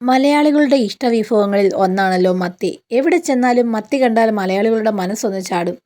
മലയാളികളുടെ ഇഷ്ടവിഭവങ്ങളിൽ ഒന്നാണല്ലോ മത്തി. എവിടെ ചെന്നാലും മത്തി കണ്ടാൽ മലയാളികളുടെ മനസ്സൊന്ന് ചാടും.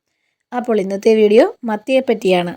അപ്പോൾ ഇന്നത്തെ വീഡിയോ മത്തിയെ പറ്റിയാണ്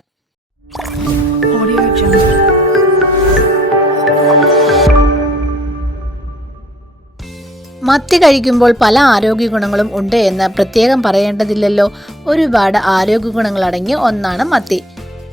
മത്തി കഴിക്കുമ്പോൾ പല ആരോഗ്യ ഗുണങ്ങളും ഉണ്ട് എന്ന് പ്രത്യേകം പറയേണ്ടതില്ലല്ലോ. ഒരുപാട് ആരോഗ്യ ഗുണങ്ങൾ അടങ്ങിയ ഒന്നാണ് മത്തി.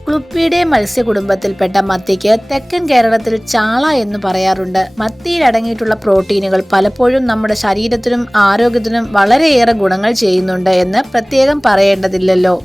ക്ലുപ്പിയുടെ മത്സ്യകുടുംബത്തിൽപ്പെട്ട മത്തിക്ക് തെക്കൻ കേരളത്തിൽ ചാള എന്ന് പറയാറുണ്ട്. മത്തിയിൽ അടങ്ങിയിട്ടുള്ള പ്രോട്ടീനുകൾ പലപ്പോഴും നമ്മുടെ ശരീരത്തിനും ആരോഗ്യത്തിനും വളരെയേറെ ഗുണങ്ങൾ ചെയ്യുന്നുണ്ട് എന്ന് പ്രത്യേകം പറയേണ്ടതില്ലല്ലോ.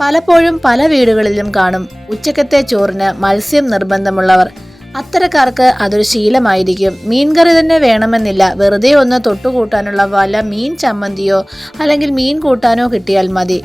പലപ്പോഴും പല വീടുകളിലും കാണും. ഉച്ചക്കത്തെ ചോറിന് മത്സ്യം നിർബന്ധമുള്ളവർ. അത്തരക്കാർക്ക് അതൊരു ശീലമായിരിക്കും. മീൻകറി തന്നെ വേണമെന്നില്ല. വെറുതെ ഒന്ന് തൊട്ടുകൂട്ടാനുള്ള വല മീൻ ചമ്മന്തിയോ അല്ലെങ്കിൽ മീൻ കൂട്ടാനോ കിട്ടിയാൽ മതി.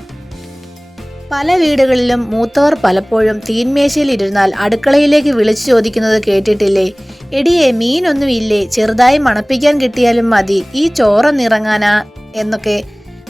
പല വീടുകളിലും മൂത്തവർ പലപ്പോഴും തീന്മേശയിൽ ഇരുന്നാൽ അടുക്കളയിലേക്ക് വിളിച്ചു ചോദിക്കുന്നത് കേട്ടിട്ടില്ലേ? എടിയെ മീനൊന്നും ഇല്ലേ? ചെറുതായി മണപ്പിക്കാൻ കിട്ടിയാലും മതി. ഈ ചോറൊന്നിറങ്ങാനാ? എന്നൊക്കെ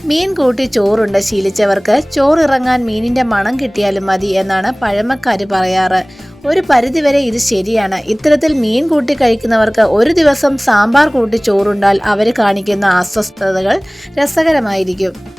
മീൻ കൂട്ടി ചോറുണ്ട് ശീലിച്ചവർക്ക് ചോറിറങ്ങാൻ മീനിന്റെ മണം കിട്ടിയാലും മതി എന്നാണ് പഴമക്കാർ പറയാറ്. ഒരു പരിധിവരെ ഇത് ശരിയാണ്. ഇത്തരത്തിൽ മീൻ കൂട്ടി കഴിക്കുന്നവർക്ക് ഒരു ദിവസം സാമ്പാർ കൂട്ടി ചോറുണ്ടാൽ അവർ കാണിക്കുന്ന അസ്വസ്ഥതകൾ രസകരമായിരിക്കും.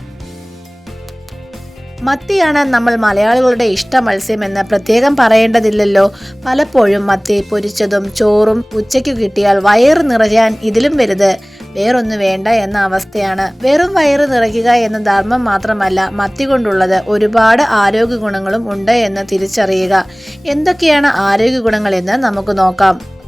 മത്തിയാണ് നമ്മൾ മലയാളികളുടെ ഇഷ്ട മത്സ്യമെന്ന് പ്രത്യേകം പറയേണ്ടതില്ലല്ലോ. പലപ്പോഴും മത്തി പൊരിച്ചതും ചോറും ഉച്ചയ്ക്ക് കിട്ടിയാൽ വയറ് നിറയാൻ ഇതിലും വലുത്. വേറൊന്നു വേണ്ട എന്ന അവസ്ഥയാണ്. വെറും വയറ് നിറയ്ക്കുക എന്ന ധർമ്മം മാത്രമല്ല മത്തി കൊണ്ടുള്ളത് ഒരുപാട് ആരോഗ്യ ഗുണങ്ങളും ഉണ്ട് എന്ന് തിരിച്ചറിയുക. എന്തൊക്കെയാണ് ആരോഗ്യ ഗുണങ്ങൾ എന്ന് നമുക്ക് നോക്കാം.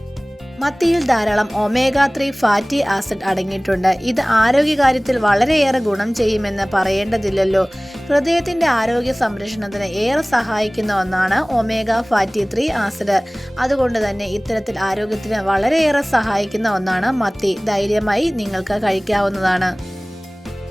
മത്തിയിൽ ധാരാളം ഒമേഗ ത്രീ ഫാറ്റി ആസിഡ് അടങ്ങിയിട്ടുണ്ട്. ഇത് ആരോഗ്യകാര്യത്തിൽ വളരെയേറെ ഗുണം ചെയ്യുമെന്ന് പറയേണ്ടതില്ലല്ലോ. ഹൃദയത്തിന്റെ ആരോഗ്യ സംരക്ഷണത്തിന് ഏറെ സഹായിക്കുന്ന ഒന്നാണ് ഒമേഗ ഫാറ്റി ത്രീ ആസിഡ് അതുകൊണ്ട് തന്നെ ഇത്തരത്തിൽ ആരോഗ്യത്തിന് വളരെയേറെ സഹായിക്കുന്ന ഒന്നാണ് മത്തി. ധൈര്യമായി നിങ്ങൾക്ക് കഴിക്കാവുന്നതാണ്.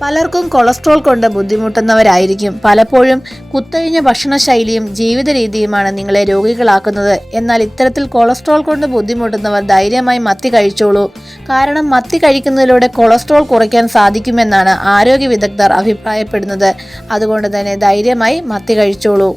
പലർക്കും കൊളസ്ട്രോൾ കൊണ്ട് ബുദ്ധിമുട്ടുന്നവരായിരിക്കും. പലപ്പോഴും കുത്തഴിഞ്ഞ ഭക്ഷണശൈലിയും ജീവിത രീതിയുമാണ് നിങ്ങളെ രോഗികളാക്കുന്നത്. എന്നാൽ ഇത്തരത്തിൽ കൊളസ്ട്രോൾ കൊണ്ട് ബുദ്ധിമുട്ടുന്നവർ ധൈര്യമായി മത്തി കഴിച്ചോളൂ. കാരണം മത്തി കഴിക്കുന്നതിലൂടെ കൊളസ്ട്രോൾ കുറയ്ക്കാൻ സാധിക്കുമെന്നാണ് ആരോഗ്യ വിദഗ്ധർ അഭിപ്രായപ്പെടുന്നത്. അതുകൊണ്ട് തന്നെ ധൈര്യമായി മത്തി കഴിച്ചോളൂ.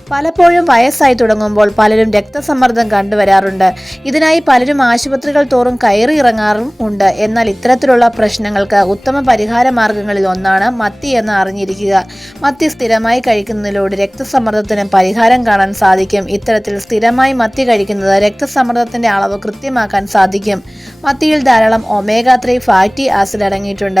പലപ്പോഴും വയസ്സായി തുടങ്ങുമ്പോൾ പലരും രക്തസമ്മർദ്ദം കണ്ടുവരാറുണ്ട്. ഇതിനായി പലരും ആശുപത്രികൾ തോറും കയറി ഇറങ്ങാറും ഉണ്ട്. എന്നാൽ ഇത്തരത്തിലുള്ള പ്രശ്നങ്ങൾക്ക് ഉത്തമ പരിഹാര മാർഗങ്ങളിൽ ഒന്നാണ് മത്തി എന്ന് അറിഞ്ഞിരിക്കുക. മത്തി സ്ഥിരമായി കഴിക്കുന്നതിലൂടെ രക്തസമ്മർദ്ദത്തിന് പരിഹാരം കാണാൻ സാധിക്കും. ഇത്തരത്തിൽ സ്ഥിരമായി മത്തി കഴിക്കുന്നത് രക്തസമ്മർദ്ദത്തിന്റെ അളവ് കൃത്യമാക്കാൻ സാധിക്കും. മത്തിയിൽ ധാരാളം ഒമേഗ ത്രീ ഫാറ്റി ആസിഡ് അടങ്ങിയിട്ടുണ്ട്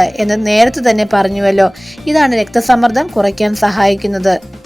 എന്ന് നേരത്തെ തന്നെ പറഞ്ഞുവല്ലോ. ഇതാണ് രക്തസമ്മർദ്ദം കുറയ്ക്കാൻ സഹായിക്കുന്നത്.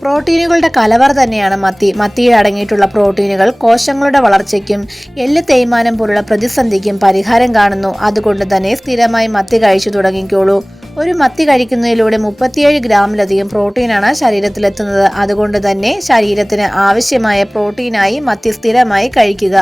പ്രോട്ടീനുകളുടെ കലവർ തന്നെയാണ് മത്തി. മത്തിയിൽ അടങ്ങിയിട്ടുള്ള പ്രോട്ടീനുകൾ കോശങ്ങളുടെ വളർച്ചയ്ക്കും എല്ല് തേയ്മാനം പോലുള്ള പ്രതിസന്ധിക്കും പരിഹാരം കാണുന്നു. അതുകൊണ്ട് തന്നെ സ്ഥിരമായി മത്തി കഴിച്ചു തുടങ്ങിക്കോളൂ. ഒരു മത്തി കഴിക്കുന്നതിലൂടെ മുപ്പത്തിയേഴ് ഗ്രാമിലധികം പ്രോട്ടീനാണ് ശരീരത്തിലെത്തുന്നത്. അതുകൊണ്ട് തന്നെ ശരീരത്തിന് ആവശ്യമായ പ്രോട്ടീനായി മത്തി സ്ഥിരമായി കഴിക്കുക.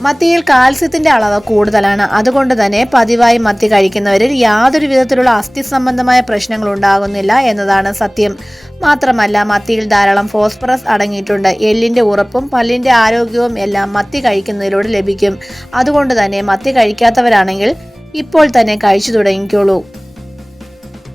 മത്തിയിൽ കാൽസ്യത്തിന്റെ അളവ് കൂടുതലാണ്. അതുകൊണ്ട് തന്നെ പതിവായി മത്തി കഴിക്കുന്നവരിൽ യാതൊരു വിധത്തിലുള്ള അസ്ഥി സംബന്ധമായ പ്രശ്നങ്ങൾ ഉണ്ടാകുന്നില്ല എന്നതാണ് സത്യം. മാത്രമല്ല മത്തിയിൽ ധാരാളം ഫോസ്ഫറസ് അടങ്ങിയിട്ടുണ്ട്. എല്ലിന്റെ ഉറപ്പും പല്ലിന്റെ ആരോഗ്യവും എല്ലാം മത്തി കഴിക്കുന്നതിലൂടെ ലഭിക്കും. അതുകൊണ്ട് തന്നെ മത്തി കഴിക്കാത്തവരാണെങ്കിൽ ഇപ്പോൾ തന്നെ കഴിച്ചു തുടങ്ങിക്കോളൂ.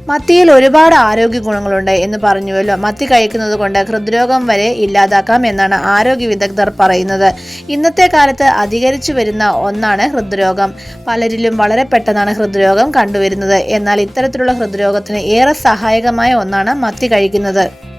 മത്തിയിൽ ഒരുപാട് ആരോഗ്യ ഗുണങ്ങളുണ്ട് എന്ന് പറഞ്ഞുവല്ലോ. മത്തി കഴിക്കുന്നത് കൊണ്ട് ഹൃദ്രോഗം വരെ ഇല്ലാതാക്കാം എന്നാണ് ആരോഗ്യ വിദഗ്ധർ പറയുന്നത്. ഇന്നത്തെ കാലത്ത് അധികരിച്ചു വരുന്ന ഒന്നാണ് ഹൃദ്രോഗം. പലരിലും വളരെ പെട്ടെന്നാണ് ഹൃദ്രോഗം കണ്ടുവരുന്നത്. എന്നാൽ ഇത്തരത്തിലുള്ള ഹൃദ്രോഗത്തിന് ഏറെ സഹായകമായ ഒന്നാണ് മത്തി കഴിക്കുന്നത്.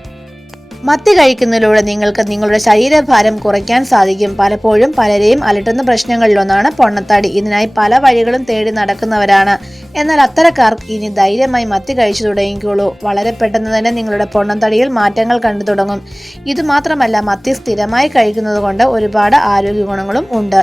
മത്തി കഴിക്കുന്നതിലൂടെ നിങ്ങൾക്ക് നിങ്ങളുടെ ശരീരഭാരം കുറയ്ക്കാൻ സാധിക്കും. പലപ്പോഴും പലരെയും അലട്ടുന്ന പ്രശ്നങ്ങളിലൊന്നാണ് പൊണ്ണത്താടി. ഇതിനായി പല വഴികളും തേടി നടക്കുന്നവരാണ്. എന്നാൽ അത്തരക്കാർക്ക് ഇനി ധൈര്യമായി മത്തി കഴിച്ചു തുടങ്ങിക്കോളൂ. വളരെ പെട്ടെന്ന് തന്നെ നിങ്ങളുടെ പൊണ്ണത്തടിയിൽ മാറ്റങ്ങൾ കണ്ടു തുടങ്ങും. ഇതുമാത്രമല്ല മത്തി സ്ഥിരമായി കഴിക്കുന്നത് കൊണ്ട് ഒരുപാട് ആരോഗ്യ ഗുണങ്ങളും ഉണ്ട്.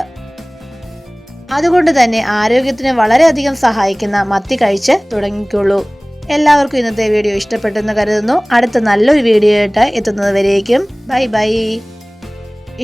അതുകൊണ്ട് തന്നെ ആരോഗ്യത്തിന് വളരെയധികം സഹായിക്കുന്ന മത്തി കഴിച്ച് തുടങ്ങിക്കോളൂ. എല്ലാവർക്കും ഇന്നത്തെ വീഡിയോ ഇഷ്ടപ്പെട്ടെന്ന് കരുതുന്നു. അടുത്ത നല്ലൊരു വീഡിയോ ആയിട്ട് എത്തുന്നത് വരേക്കും ബൈ ബൈ.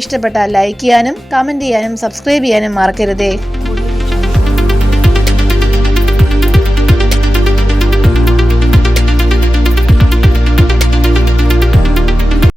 ഇഷ്ടപ്പെട്ടാൽ ലൈക്ക് ചെയ്യാനും കമന്റ് ചെയ്യാനും സബ്സ്ക്രൈബ് ചെയ്യാനും മറക്കരുതേ.